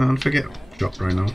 And forget drop right now.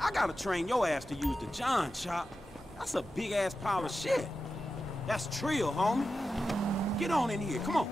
I gotta train your ass to use the John chop. That's a big ass pile of shit. That's trill, homie. Get on in here, come on.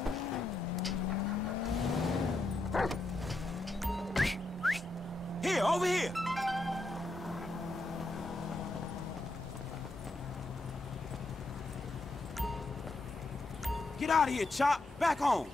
Here, over here. Get out of here, Chop. Back home.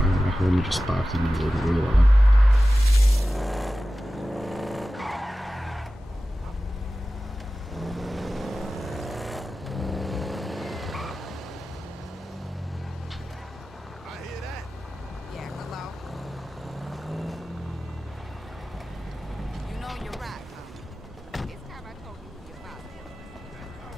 My home just parked in the middle of the was.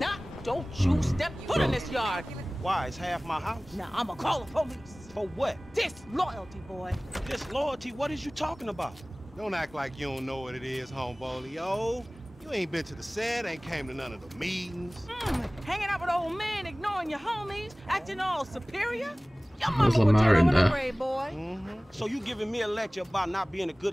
Now, don't you step foot in this yard. Why? It's half my house. Now, I'ma call the police. For what? Disloyalty, boy. Disloyalty? What is you talking about? Don't act like you don't know what it is, homebolio. You ain't been to the set, ain't came to none of the meetings. Mm, hanging out with old men, ignoring your homies, acting all superior. Your There's mama would Lamar turn over the grave, boy. Mm-hmm. So you giving me a lecture about not being a good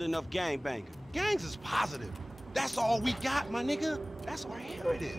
enough gangbanger? Gangs is positive. That's all we got, my nigga. That's our heritage.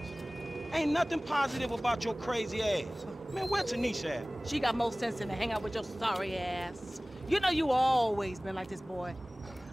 Ain't nothing positive about your crazy ass. Man, where Tanisha at? She got more sense than to hang out with your sorry ass. You know you always been like this, boy.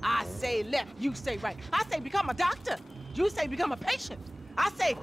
I say left, you say right. I say become a doctor. You say become a patient. I say,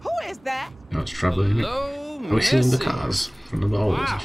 who is that? Now it's travelling. Hello, Are we seeing the Missy. cars from the balls? Wow,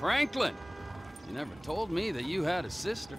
Franklin. You never told me that you had a sister.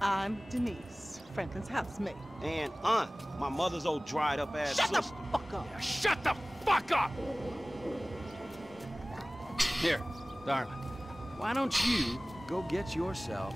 I'm Denise, Franklin's housemate. And aunt, my mother's old dried up ass Shut the sister. fuck up. Shut the fuck up! Here, darling. Why don't you go get yourself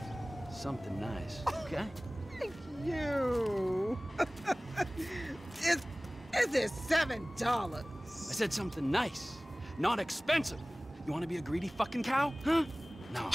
something nice, okay? Thank you. is, is this seven dollars? I said something nice, not expensive. You want to be a greedy fucking cow? Huh? No.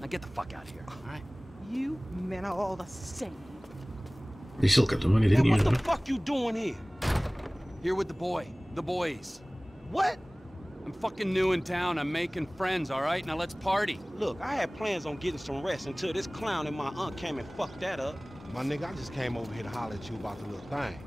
Now get the fuck out of here, all right? You men are all the same. You still got the money, didn't you? what the fuck you doing here? Here with the boy, the boys. What? I'm fucking new in town. I'm making friends, all right? Now let's party. Look, I had plans on getting some rest until this clown and my aunt came and fucked that up. My nigga, I just came over here to holler at you about the little thing.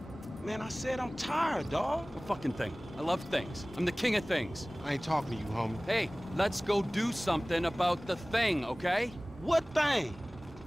Man, I said I'm tired, dawg. A fucking thing. I love things. I'm the king of things. I ain't talking to you, homie. Hey, let's go do something about the thing, okay? What thing?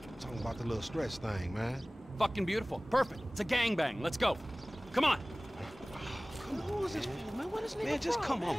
I'm talking about the little stretch thing, man. Fucking beautiful. Perfect. It's a gangbang. Let's go. Come on. Who is this for, man? What is nigga Man, just come on.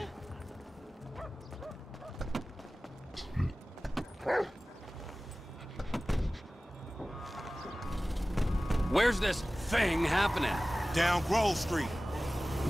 Where's this thing happening? Down Grove Street.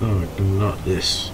No, not this.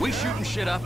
We shooting shit up,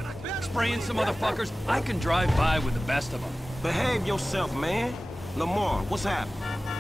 spraying some motherfuckers. I can drive by with the best of them. Behave yourself, man. Lamar, what's happening?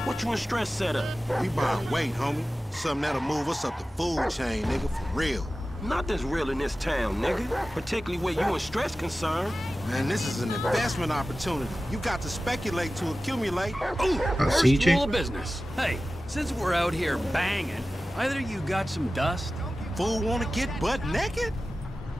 What you in Stretch set up? We buying weight, homie. Something that'll move us up the food chain, nigga, for real. Nothing's real in this town, nigga. Particularly where you and Stretch concerned. Man, this is an investment opportunity. You got to speculate to accumulate. Ooh! Uh, That's First CJ. rule of business. Hey, since we're out here banging, either you got some dust. Fool wanna get butt naked?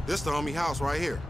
This the homie house right here.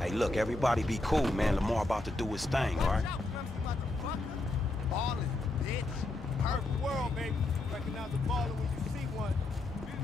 Hey, look, everybody be cool, man. Lamar about to do his thing, all right?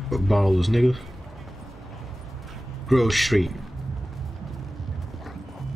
What balls, nigga? Grove Street.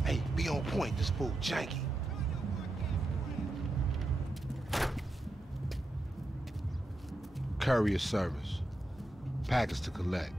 Hey, be on point. This fool janky. Courier service. Package to collect.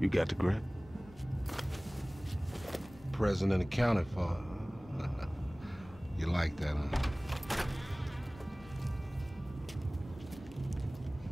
You got the grip? Present and accounted for. you like that, huh?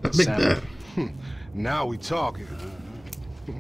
That big Sam. Now we talking.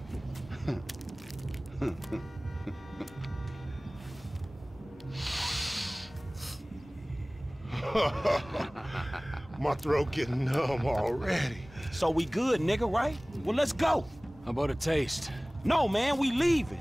My throat getting numb already. So we good, nigga, right? Well, let's go. How about a taste? No, man, we leaving.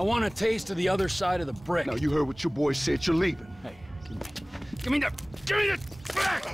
I want a taste of the other side of the brick. Now, you heard what your boy said. You're leaving. Hey, give me, give me the, give me the back!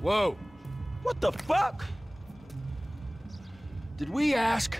Whoa, What the fuck? did we ask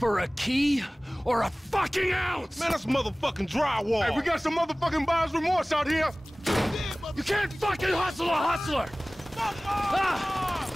for a key or a fucking ounce? Man, that's motherfucking drywall. Hey, we got some motherfucking buyer's remorse out here. You can't fucking hustle a hustler! Ah!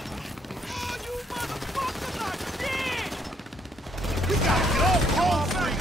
We gotta get off Grove Street.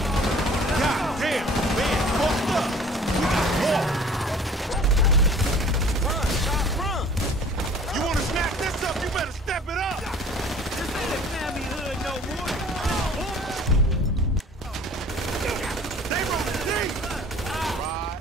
God damn, man, fucked up. We got more. Run, shot, run. You wanna snap this up, you better step it up. This ain't a family hood no more. They rolling deep. Right.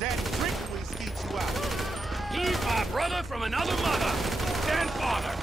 Daddy drinking when you out? He's my brother from another mother and father.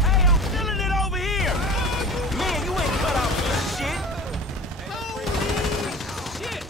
Hey, I'm feeling it over here. Man, you ain't cut out for this shit. Shit.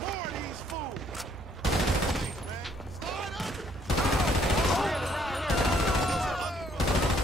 More of these fools. Hey, man, start up.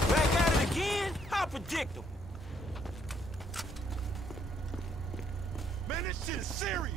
Back at it again? How predictable. Man, this shit is serious.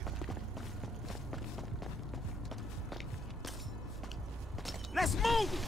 Let's move it.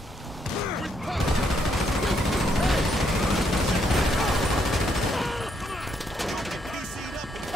PC'd up and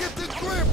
Get the grip!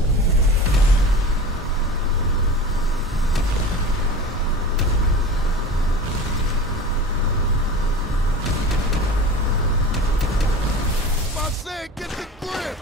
I said get the grip!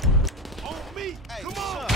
On me! Come on!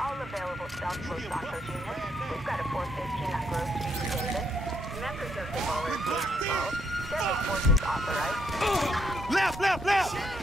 All available South Los Santos units. We've got a 415 on Grove Street, Davis. Members of the Ballas being involved. Deadly forces authorized. Left, left, left!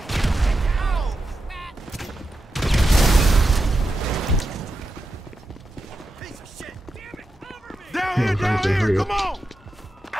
Down here, Oh, down Jay, here, come on!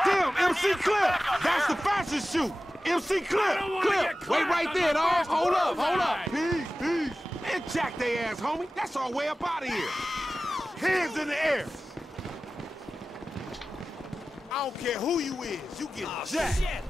Damn, MC Clip! That's the fastest shoot! MC Clip! Clip! Wait right there, dog! Hold up, hold up! Peace, peace! Man, jack they ass, homie! That's our way up out of here! Hands in the air! I don't care who you is, you get jacked! Shit.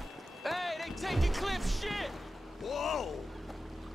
Hey, they taking clip shit. Whoa.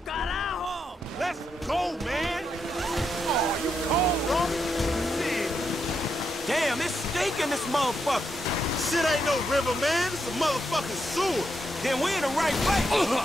Carajo. Let's go, man! Oh, you cold, stinking this motherfucker. Shit ain't no river, man. It's a motherfucking sewer. Then we in the right place. Uh-huh.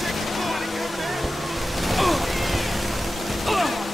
Check it, boy. They coming in. Uh-huh. Uh-huh.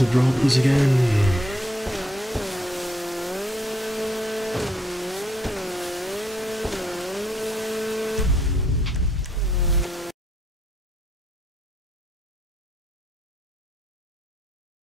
Local problems again.